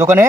দোকানে,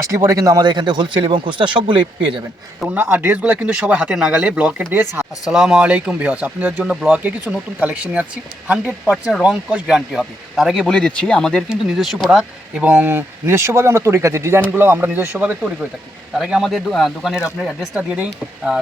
আসলে পরে কিন্তু আমাদের এখান থেকে হোলসেল এবং খুচরা সবগুলোই পেয়ে যাবেন। তো না, আর ড্রেসগুলো কিন্তু সবার হাতে নাগালে ব্লকের ড্রেস। আসসালামু আলাইকুম ভিওস আপনাদের জন্য ব্লকে কিছু নতুন কালেকশন আসছি। হান্ড্রেড পার্সেন্ট রং কস্ট গ্যারান্টি হবে। তার আগে বলে দিচ্ছি, আমাদের কিন্তু নিজস্ব প্রোডাক্ট এবং নিজস্বভাবে আমরা তৈরি কাছি ডিজাইনগুলো আমরা নিজস্বভাবে তৈরি করে থাকি। তার আগে আমাদের দোকানের আপনার অ্যাড্রেসটা দিয়ে দিই।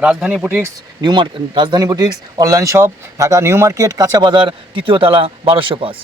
Rajdhani boutiques new market Rajdhani boutiques online shop Dhaka new market কাঁচা বাজার, তৃতীয় তালা, বারোশো পাঁচ।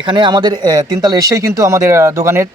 এখানে আমাদের তিনতলা এসেই কিন্তু আমাদের দোকানের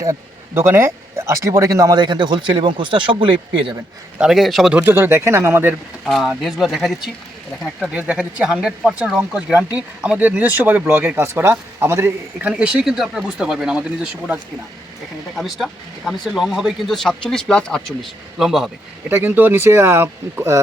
দোকানে আসলে পরে কিন্তু আমাদের এখান থেকে হোলসেল এবং খুচরা সবগুলোই পেয়ে যাবেন। তার আগে সবাই ধৈর্য ধরে দেখেন, আমি আমাদের ড্রেসগুলো দেখা দিচ্ছি। দেখেন একটা ড্রেস দেখা দিচ্ছি হান্ড্রেড পার্সেন্ট রং কস গ্যারান্টি আমাদের নিজস্বভাবে ব্লগের কাজ করা। আমাদের এখানে এসেই কিন্তু আপনারা বুঝতে পারবেন আমাদের নিজস্ব প্রোডাক্ট কিনা। এখানে এটা কামিজটা কামিজের লং হবে কিন্তু সাতচল্লিশ প্লাস আটচল্লিশ, লম্বা হবে। এটা কিন্তু নিচে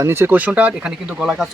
নিচের কোশনটা এখানে কিন্তু গলা কাজ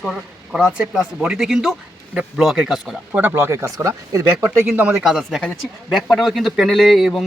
করা আছে প্লাস বডিতে কিন্তু এটা ব্লকের কাজ করা, পুরোটা ব্লকের কাজ করা। এর ব্যাকপার্টটাই কিন্তু আমাদের কাজ আছে, দেখা যাচ্ছে। ব্যাকপার্টেও কিন্তু প্যানেলে এবং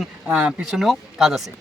পিছনেও কাজ আছে।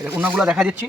এটা উন্নাগুলো দেখা দিচ্ছি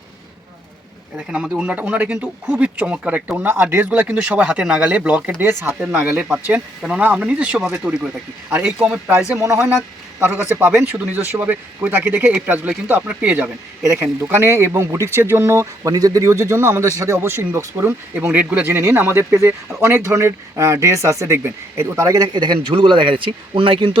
দেখেন আমাদের উন্নাটা উন্নাটা কিন্তু খুবই চমৎকার একটা উন্না। আর ড্রেসগুলো কিন্তু সবাই হাতে নাগালে ব্লকের ড্রেস হাতের নাগালে পাচ্ছেন। কেননা আমরা নিজস্বভাবে তৈরি করে থাকি। আর এই কমের প্রাইসে মনে হয় না কারোর কাছে পাবেন, শুধু নিজস্বভাবে করে থাকি দেখে এই প্রাইসগুলো কিন্তু আপনারা পেয়ে যাবেন। এ দেখেন, দোকানে এবং বুটিক্সের জন্য বা নিজেদের ইউজের জন্য আমাদের সাথে অবশ্যই ইনবক্স করুন এবং রেটগুলো জেনে নিন। আমাদের পেজে অনেক ধরনের ড্রেস আছে দেখবেন। তার আগে দেখ- দেখেন ঝুলগুলো দেখা যাচ্ছি। অন্যায় কিন্তু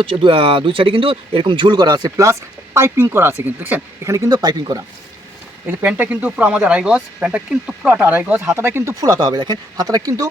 দুই সাইডে কিন্তু এরকম ঝুল করা আছে প্লাস পাইপিং করা আছে কিন্তু, দেখছেন? এখানে কিন্তু পাইপিং করা। এই যে প্যান্টটা কিন্তু পুরো আমাদের আড়াই গজ প্যান্টটা কিন্তু পুরোটা আড়াই গজ, হাতাটা কিন্তু ফুল হাতা হবে, দেখেন? হাতাটা কিন্তু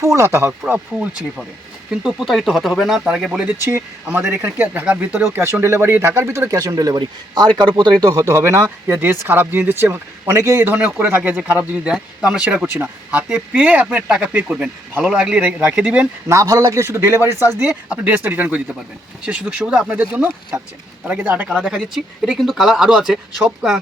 ফুল হাতা হবে, পুরো ফুল স্লিপ হবে। কিন্তু প্রতারিত হতে হবে না। তার আগে বলে দিচ্ছি, আমাদের এখানে ঢাকার ভিতরেও ক্যাশ অন ডেলিভারি ঢাকার ভিতরে ক্যাশ অন ডেলিভারি আর কারও প্রতারিত হতে হবে না, যে ড্রেস খারাপ জিনিস দিচ্ছে, অনেকেই এই ধরনের করে থাকে যে খারাপ জিনিস দেয়, তো আমরা সেটা করছি না। হাতে পেয়ে আপনার টাকা পে করবেন। ভালো লাগলে রেখে দিবেন, না ভালো লাগলে শুধু ডেলিভারি চার্জ দিয়ে আপনি ড্রেসটা রিটার্ন করে দিতে পারবেন। সে সুযোগ সুবিধা আপনাদের জন্য থাকছে। তার আগে যে আরেকটা কালার দেখা দিচ্ছি, এটা কিন্তু কালার আরও আছে। সব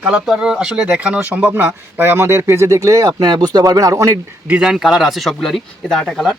কালার তো আর আসলে দেখানো সম্ভব না, তাই আমাদের পেজে দেখলে আপনি বুঝতে পারবেন। আর অনেক ডিজাইন কালার আছে সবগুলারই। এটা আরেকটা কালার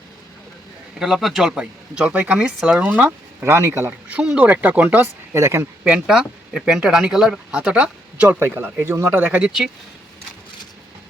এটা হলো আপনার জলপাই। জলপাই কামিজ, সালার না রানি কালার। সুন্দর একটা কন্ট্রাস্ট এ দেখেন, প্যান্টটা এর প্যান্টটা রানি কালার, হাতাটা জলপাই কালার। এই যে অন্যটা দেখা দিচ্ছি।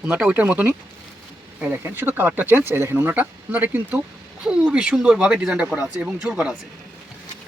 অন্যটা ওইটার মতনই। এই দেখেন, শুধু কালারটা চেঞ্জ এই দেখেন অন্যটা অন্যটা কিন্তু খুবই সুন্দরভাবে ডিজাইনটা করা আছে এবং ঝুল করা আছে।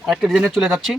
আরেকটা ডিজাইনে চলে যাচ্ছি।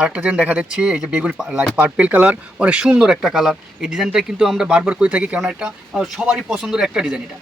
আরেকটা ডিজাইন দেখা যাচ্ছে এই যে বেগুন লাইট পার্পেল কালার অনেক সুন্দর একটা কালার এই ডিজাইনটা কিন্তু আমরা বারবার করে থাকি, কেননা এটা সবারই পছন্দের একটা ডিজাইন এটা।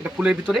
এটা ফুলের ভিতরে।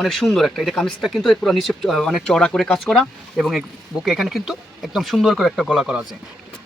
অনেক সুন্দর একটা এটা কামিজটা কিন্তু পুরো নিচে অনেক চড়া করে কাজ করা এবং বুকে এখানে কিন্তু একদম সুন্দর করে একটা গলা করা আছে।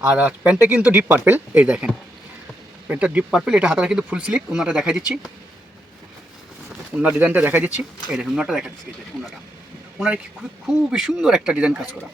আর প্যান্টটা কিন্তু ডিপ পার্পেল, এই দেখেন। প্যান্টটা ডিপ পার্পেল, এটা হাতাটা কিন্তু ফুল স্লিপ ওনাটা দেখা দিচ্ছি। ওনার ডিজাইনটা দেখা দিচ্ছি। এই দেখুন ওনাটা দেখা দিচ্ছি ওনাটা ওনার খুবই খুবই সুন্দর একটা ডিজাইন কাজ করা।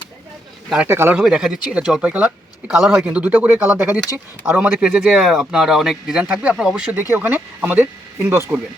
আর একটা কালার হবে দেখা দিচ্ছি, এটা জলপাই কালার। এই কালার হয় কিন্তু, দুটো করে কালার দেখা দিচ্ছি। আরও আমাদের পেজে যে আপনার অনেক ডিজাইন থাকবে, আপনারা অবশ্যই দেখে ওখানে আমাদের ইনবক্স করবেন।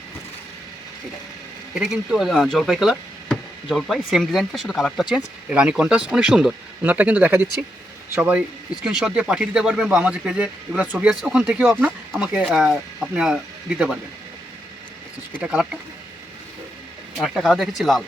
এটা কিন্তু জলপাই কালার জলপাই সেম ডিজাইনটা শুধু কালারটা চেঞ্জ রানী কন্ট্রাস্ট অনেক সুন্দর। ওনারটা কিন্তু দেখা দিচ্ছি। সবাই স্ক্রিনশট দিয়ে পাঠিয়ে দিতে পারবেন বা আমাদের পেজে এগুলো ছবি আছে, ওখান থেকেও আপনার আমাকে আপনি দিতে পারবেন। এটা কালারটা আর একটা কালার দেখেছি, লাল।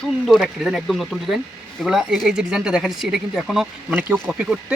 সুন্দর একটা ডিজাইন একদম নতুন ডিজাইন এগুলো, এই যে ডিজাইনটা দেখা যাচ্ছে এটা কিন্তু এখনও মানে কেউ কপি করতে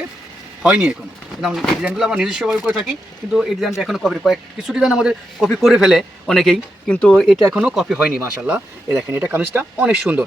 হয়নি এখনও। কিন্তু আমরা এই ডিজাইনগুলো আমরা নিজস্বভাবে করে থাকি, কিন্তু এই ডিজাইনটা এখনও কপি কয়েক কিছু ডিজাইন আমাদের কপি করে ফেলে অনেকেই, কিন্তু এটা এখনও কপি হয়নি মাশাল্লাহ এই দেখেন, এটা কামিজটা অনেক সুন্দর।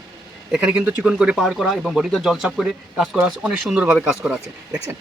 এখানে কিন্তু চিকন করে পার করা এবং বডিতে জলচাপ করে কাজ করা আছে, অনেক সুন্দরভাবে কাজ করা আছে, দেখছেন?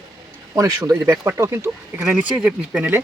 অনেক সুন্দর। এই যে ব্যাকপার্টটাও কিন্তু এখানে নিচে যে প্যানেলে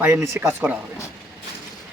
পায়ের নিচে কাজ করা হবে।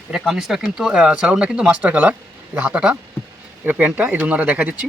এটা কামিজটা কিন্তু সারাউন্ডটা কিন্তু মাস্টার কালার এটা হাতাটা, এটা প্যান্টটা, এই জন্যটা দেখা দিচ্ছি,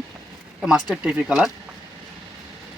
এটা মাস্টার টেপি কালার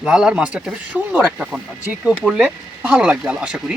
লাল আর মাস্টার টেপের সুন্দর একটা কন্যা। যে কেউ পরলে ভালো লাগবে আশা করি।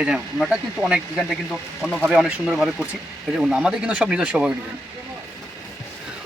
এই যে ওনাটা কিন্তু অনেক ডিজাইনটা কিন্তু অন্যভাবে অনেক সুন্দরভাবে করছি। এই যে আমাদের কিন্তু সব নিজস্বভাবে ডিজাইন।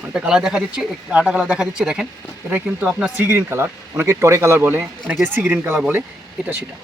একটা কালার দেখা দিচ্ছি আটা কালার দেখা দিচ্ছে, দেখেন। এটা কিন্তু আপনার সি গ্রিন কালার অনেকে টরে কালার বলে, অনেকে সি গ্রিন কালার বলে, এটা সেটা।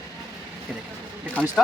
এই দেখেন, এই কামিজটা।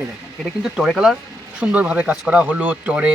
এই দেখেন, এটা কিন্তু টরে কালার সুন্দরভাবে কাজ করা, হলুদ টরে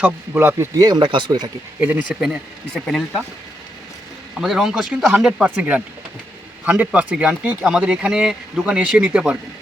সব গোলাপি দিয়ে আমরা কাজ করে থাকি। এই যে নিচে প্যানে নিচে প্যানেলটা আমাদের রং কস কিন্তু hundred percent guarantee hundred percent guarantee আমাদের এখানে দোকানে এসে নিতে পারবেন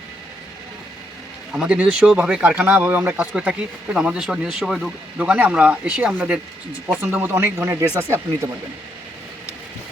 আমাদের নিজস্বভাবে কারখানাভাবে আমরা কাজ করে থাকি, কিন্তু আমাদের সব নিজস্বভাবে দোকানে আমরা এসে আপনাদের পছন্দ মতো অনেক ধরনের ড্রেস আছে, আপনি নিতে পারবেন।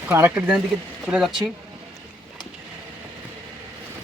এখন আরেকটা ডিজাইনের দিকে চলে যাচ্ছি।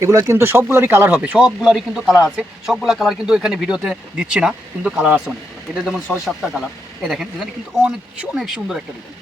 এগুলো কিন্তু সবগুলোরই কালার হবে, সবগুলোরই কিন্তু কালার আছে। সবগুলো কালার কিন্তু এখানে ভিডিওতে দিচ্ছি না, কিন্তু কালার আছে অনেক। এটা যেমন ছয় সাতটা কালার এই দেখেন ডিজাইনটা কিন্তু অনেক অনেক সুন্দর একটা ডিজাইন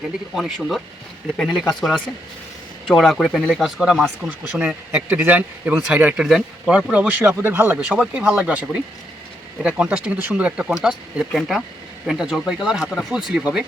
কিন্তু অনেক সুন্দর। এটা প্যানেলে কাজ করা আছে। চড়া করে প্যানেলে কাজ করা মাছ কুশনে একটা ডিজাইন এবং সাইডের একটা ডিজাইন করার পরে অবশ্যই আপনাদের ভালো লাগবে। সবাইকেই ভালো লাগবে আশা করি। এটা কন্ট্রাস্টে কিন্তু সুন্দর একটা কন্ট্রাস্ট যে প্যান্টটা প্যান্টটা জলপাই কালার হাতাটা ফুল স্লিপ হবে।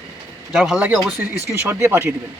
যার ভালো লাগে অবশ্যই স্ক্রিনশট দিয়ে পাঠিয়ে দিবেন।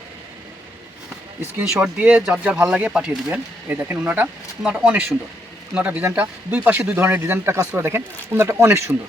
স্ক্রিনশট দিয়ে যার যার ভালো লাগে পাঠিয়ে দিবেন। এই দেখেন উনাটা। উনাটা অনেক সুন্দর। উনাটা ডিজাইনটা দুই পাশে দুই ধরনের ডিজাইনটা কাজ করে দেখেন। উনাটা অনেক সুন্দর।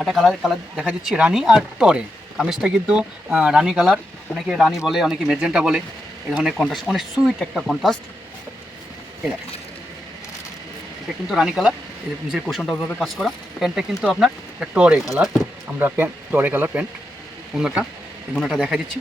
একটা কালার কালার দেখা দিচ্ছি, রানী আর টরে। কামিজটা কিন্তু রানী কালার। অনেকে রানি বলে, অনেকে মেজেন্টা বলে। এই ধরনের কন্ট্রাস্ট অনেক সুইট একটা কন্ট্রাস্ট এটা কিন্তু রানী কালার। যে কোশনটা ওইভাবে কাজ করা। প্যান্টটা কিন্তু আপনার একটা টরে কালার। আমরা প্যান্ট টরে কালার প্যান্ট। অন্যটা অন্যটা দেখা দিচ্ছি।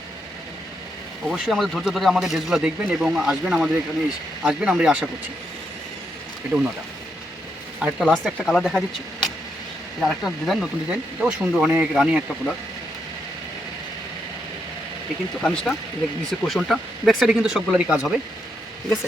অবশ্যই আমাদের ধৈর্য ধরে আমাদের ড্রেসগুলো দেখবেন এবং আসবেন আমাদের এখানে আসবেন আমরা আশা করছি। এটা অন্যটা আরেকটা লাস্ট একটা কালার দেখা দিচ্ছি। এটা আরেকটা ডিজাইন নতুন ডিজাইন এটাও সুন্দর, অনেক রানি একটা প্রোডাক্ট এই কিন্তু কামিজটা নিচে কোশনটা ব্যাক সাইডে কিন্তু সবগুলোরই কাজ হবে, ঠিক আছে?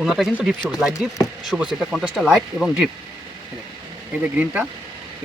ওনাটা কিন্তু ডিপ সবুজ লাইট ডিপ সবুজ এটা কন্ট্রাস্টটা লাইট এবং ডিপ এই যে গ্রিনটা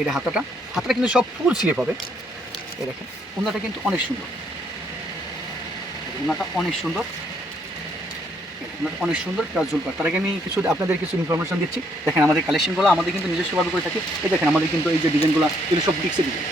এটা হাতাটা হাতাটা কিন্তু সব ফুল স্লিপ হবে এই দেখেন ওনাটা কিন্তু অনেক সুন্দর ওনাটা অনেক সুন্দর ওনাটা অনেক সুন্দর প্লাস ঝুলপার তার আগে আমি কিছু আপনাদের কিছু ইনফরমেশন দিচ্ছি। দেখেন আমাদের কালেকশনগুলো আমাদের কিন্তু নিজস্বভাবে করে থাকি। এই দেখেন আমাদের কিন্তু এই যে ডিজাইনগুলো এগুলো সব বুটিক্সের ডিজাইন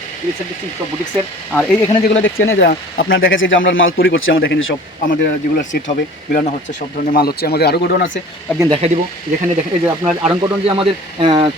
সব বুটিক্সের আর এই এখানে যেগুলো দেখছেন যে আপনার দেখা যে আমরা মাল তৈরি করছি আমরা দেখেন সব, আমাদের যেগুলো সেট হবে বিলানো হচ্ছে সব ধরনের মাল হচ্ছে। আমাদের আরও আছে, একদিন দেখা দিব। যেখানে দেখেন, এই যে আপনার আরং যে আমাদের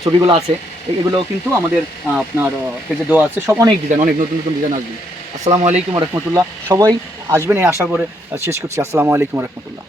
ছবিগুলো আছে এগুলো কিন্তু আমাদের আপনার পেজে দেওয়া আছে। সব অনেক ডিজাইন অনেক নতুন নতুন ডিজাইন আসবে। আসসালামু আলাইকুম রহমতুল্লাহ। সবাই আসবেন, এই আশা করে শেষ করছি। আসসালামু আলাইকুম রহমতুল্লাহ।